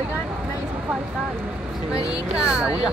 oigan, me hizo falta algo. Sí, Marica, el,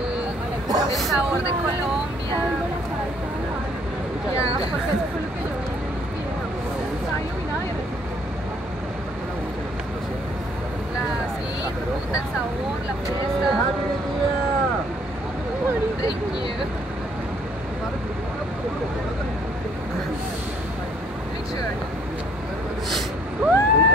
el, sabor de Colombia. Ya, porque eso fue lo que yo vi La, puta, el sabor, la fiesta. Thank you.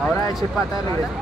Ahora eche pata de regreso.